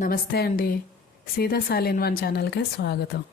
నమస్తే అండి. సీతా సాలిన్ వన్ ఛానల్కి స్వాగతం.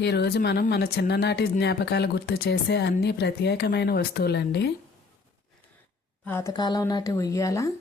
ఈరోజు మనం మన చిన్ననాటి జ్ఞాపకాలు గుర్తు చేసే అన్ని ప్రత్యేకమైన వస్తువులండి. పాతకాలం నాటి ఉయ్యాల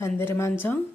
పందిరి మంచం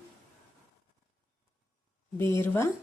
బీరువా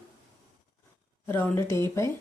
రౌండ్ టీపై.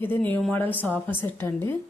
ఇది న్యూ మోడల్ సోఫా సెట్ అండి.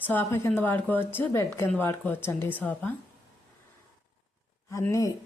సోఫా కింద వాడుకోవచ్చు బెడ్ కింద వాడుకోవచ్చు అండి సోఫా. అన్నీ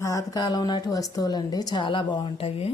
పాతకాలం నాటి వస్తువులండి చాలా బాగుంటాయి.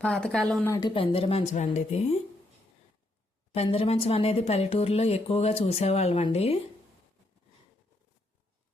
పాతకాలం నాటి పందిరి మంచం అండి ఇది. పందిరి మంచం అనేది పల్లెటూరులో ఎక్కువగా చూసేవాళ్ళం అండి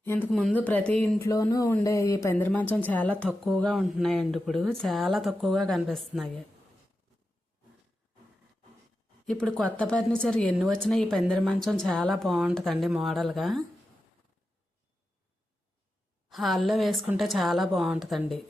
ఇంతకుముందు ప్రతి ఇంట్లోనూ ఉండే ఈ పందిరి మంచం చాలా తక్కువగా ఉంటున్నాయండి ఇప్పుడు. చాలా తక్కువగా కనిపిస్తున్నాయి. ఇప్పుడు కొత్త ఫర్నిచర్ ఎన్ని వచ్చినా ఈ పందిరి మంచం చాలా బాగుంటుందండి మోడల్గా. హాల్లో వేసుకుంటే చాలా బాగుంటుందండి.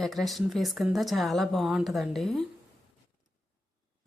డెకరేషన్ పీస్ కింద చాలా బాగుంటుందండి.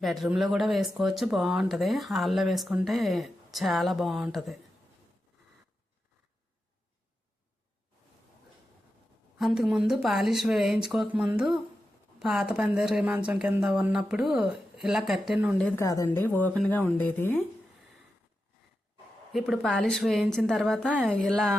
బెడ్రూమ్లో కూడా వేసుకోవచ్చు బాగుంటుంది. హాల్లో వేసుకుంటే చాలా బాగుంటుంది. అంతకుముందు పాలిష్ వేయించుకోకముందు పాత పందిరి మంచం కింద ఉన్నప్పుడు ఇలా కట్టెన్ ఉండేది కాదండి ఓపెన్గా ఉండేది. ఇప్పుడు పాలిష్ వేయించిన తర్వాత ఇలా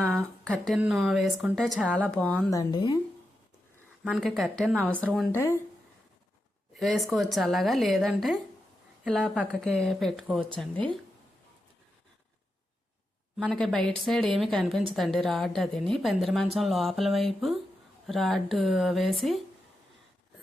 కట్టెన్ వేసుకుంటే చాలా బాగుందండి. మనకి కర్టెన్ అవసరం ఉంటే వేసుకోవచ్చు అలాగా లేదంటే ఇలా పక్కకి పెట్టుకోవచ్చండి. మనకి బయట సైడ్ ఏమీ కనిపించదండి రాడ్ అదిని. పందిరి మంచం లోపల వైపు రాడ్ వేసి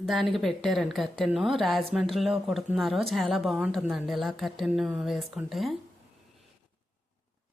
దానికి పెట్టారండి కర్టెన్ రాజమండ్రిలో కుడుతున్నారు చాలా బాగుంటుందండి ఇలా కర్టెన్ వేసుకుంటే.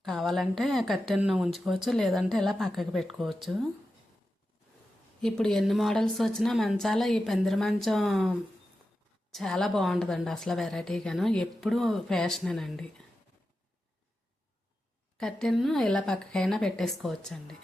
కావాలంటే కర్టెన్ ఉంచుకోవచ్చు లేదంటే ఇలా పక్కకి పెట్టుకోవచ్చు. ఇప్పుడు ఎన్ని మోడల్స్ వచ్చినా మంచాల ఈ పందిరి మంచం చాలా బాగుంటుందండి అసలు వెరైటీగాను ఎప్పుడు ఫ్యాషనేనండి కట్టెన్ ఇలా పక్కకైనా పెట్టేసుకోవచ్చండి.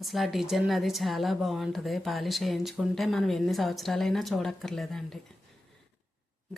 అసలు ఆ డిజైన్ అది చాలా బాగుంటుంది. పాలిష్ వేయించుకుంటే మనం ఎన్ని సంవత్సరాలైనా చూడక్కర్లేదండి.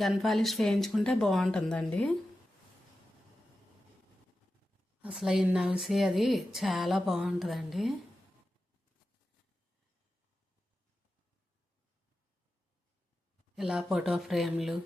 గన్ పాలిష్ వేయించుకుంటే బాగుంటుందండి. అసలు ఈ నవ్సి అది చాలా బాగుంటుందండి. ఇలా ఫోటో ఫ్రేమ్లు.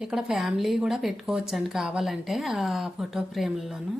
ఇక్కడ ఫ్యామిలీ కూడా పెట్టుకోవచ్చండి కావాలంటే ఆ ఫోటో ఫ్రేమ్లలోనూ.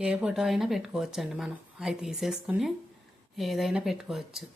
ఏ ఫోటో అయినా పెట్టుకోవచ్చండి మనం. అవి తీసేసుకుని ఏదైనా పెట్టుకోవచ్చు.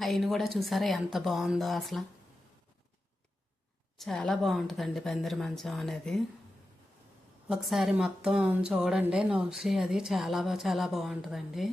పైన కూడా చూసారా ఎంత బాగుందో అసలు. చాలా బాగుంటుందండి పందిరి మంచం అనేది. ఒకసారి మొత్తం చూడండి నౌషి అది చాలా చాలా బాగుంటుందండి.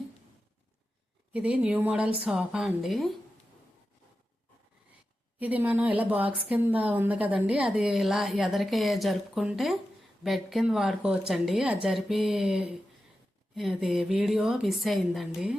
ఇది న్యూ మోడల్ సోఫా అండి. ఇది మనం ఇలా బాక్స్ కింద ఉంది కదండి అది ఇలా ఎదరికి జరుపుకుంటే బెడ్ కింద వాడుకోవచ్చండి. అది జరిపి ఇది వీడియో మిస్ అయిందండి.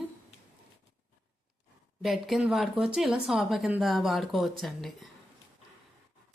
బెడ్ కింద వాడుకోవచ్చు ఇలా సోఫా కింద వాడుకోవచ్చండి.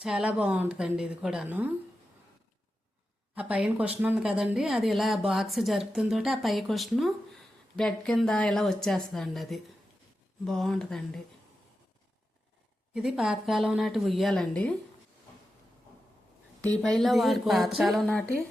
చాలా బాగుంటుందండి ఇది కూడాను. ఆ పైన క్వశ్చన్ ఉంది కదండి అది ఇలా బాక్స్ జరుపుతుందో ఆ పై క్వశ్చన్ బెడ్ కింద ఇలా వచ్చేస్తుందండి అది. బాగుంటుందండి. ఇది పాతకాలం నాటి ఉయ్యాలండి. టీపైలో వాడు పాతకాలం నాటి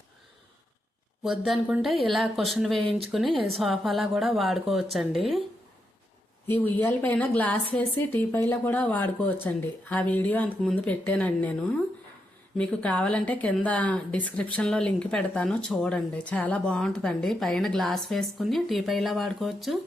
వద్దనుకుంటే ఇలా క్వశ్చన్ వేయించుకుని సోఫాలా కూడా వాడుకోవచ్చండి. ఈ ఉయ్యాల పైన గ్లాస్ వేసి టీపైలో కూడా వాడుకోవచ్చండి. ఆ వీడియో అంతకుముందు పెట్టానండి నేను. మీకు కావాలంటే కింద డిస్క్రిప్షన్లో లింక్ పెడతాను చూడండి. చాలా బాగుంటుందండి. పైన గ్లాస్ వేసుకుని టీపైలా వాడుకోవచ్చు.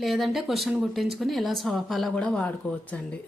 లేదంటే క్వశ్చన్ కుట్టించుకుని ఇలా సోఫాలో కూడా వాడుకోవచ్చండి.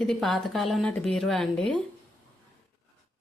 ఇది పాతకాలం నాటి బీరువా అండి.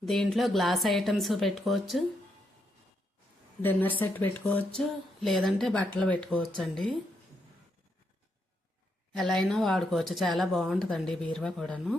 దీంట్లో గ్లాస్ ఐటమ్స్ పెట్టుకోవచ్చు. డిన్నర్ సెట్ పెట్టుకోవచ్చు. లేదంటే బట్టలు పెట్టుకోవచ్చు అండి ఎలా అయినా వాడుకోవచ్చు. చాలా బాగుంటుందండి బీరువా కూడాను.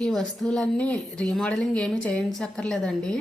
ఈ వస్తువులన్నీ రీమోడలింగ్ ఏమీ చేయించక్కర్లేదండి.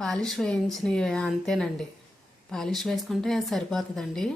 పాలిష్ వేయించినవి అంతేనండి. పాలిష్ వేసుకుంటే సరిపోతుందండి.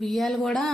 ఉయ్యాలు కూడా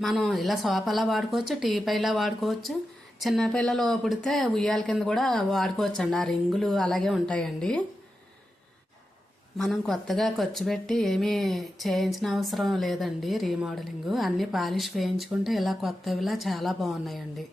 మనం ఇలా సోఫాలా వాడుకోవచ్చు టీపైలా వాడుకోవచ్చు. చిన్నపిల్లలు పుడితే ఉయ్యాల కింద కూడా వాడుకోవచ్చు అండి ఆ రింగులు అలాగే ఉంటాయండి. మనం కొత్తగా ఖర్చు పెట్టి ఏమీ చేయించిన అవసరం లేదండి రీమోడలింగ్. అన్ని పాలిష్ వేయించుకుంటే ఇలా కొత్తవిలా చాలా బాగున్నాయండి.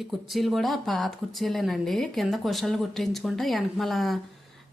ఈ కుర్చీలు కూడా పాత కుర్చీలేనండి. కింద కుషన్లు కుట్టించుకుంటే వెనకమల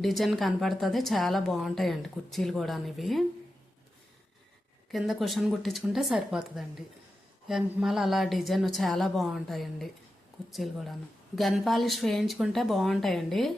డిజైన్ కనపడుతుంది. చాలా బాగుంటాయండి కుర్చీలు కూడా ఇవి కింద కుషన్ కుట్టించుకుంటే సరిపోతుందండి. వెనకమల అలా డిజైన్ చాలా బాగుంటాయండి కుర్చీలు కూడాను. గన్ పాలిష్ వేయించుకుంటే బాగుంటాయండి.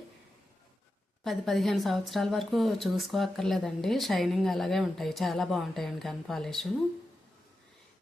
పది పదిహేను సంవత్సరాల వరకు చూసుకోక్కర్లేదండి. షైనింగ్ అలాగే ఉంటాయి. చాలా బాగుంటాయండి గన్ పాలిష్.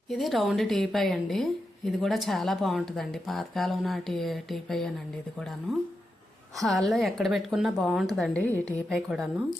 ఇది రౌండ్ టీపై అండి. ఇది కూడా చాలా బాగుంటుందండి. పాతకాలం నాటి టీపై అనండి ఇది కూడాను. హాల్లో ఎక్కడ పెట్టుకున్నా బాగుంటుందండి ఈ టీపై కూడాను.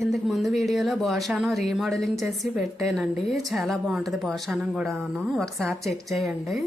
ఇందుకు ముందు వీడియోలో భోషానం రీమోడలింగ్ చేసి పెట్టానండి. చాలా బాగుంటుంది భోషానం కూడాను. ఒకసారి చెక్ చేయండి.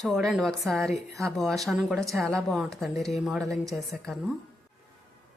చూడండి ఒకసారి. ఆ భోషానం కూడా చాలా బాగుంటుందండి రీమోడలింగ్ చేసాకను.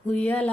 ఉయ్యాల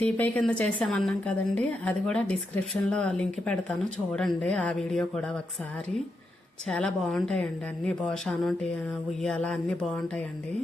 టీపై కింద చేసామన్నాం కదండి. అది కూడా డిస్క్రిప్షన్లో లింక్ పెడతాను. చూడండి ఆ వీడియో కూడా ఒకసారి. చాలా బాగుంటాయండి అన్ని. భోషానం టీ ఉయ్యాల అన్నీ బాగుంటాయండి.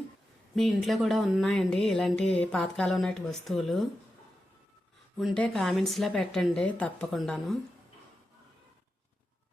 మీ ఇంట్లో కూడా ఉన్నాయండి ఇలాంటి పాతకాలం నాటి వస్తువులు? ఉంటే కామెంట్స్లో పెట్టండి తప్పకుండాను.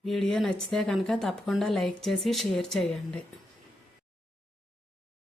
వీడియో నచ్చితే కనుక తప్పకుండా లైక్ చేసి షేర్ చేయండి.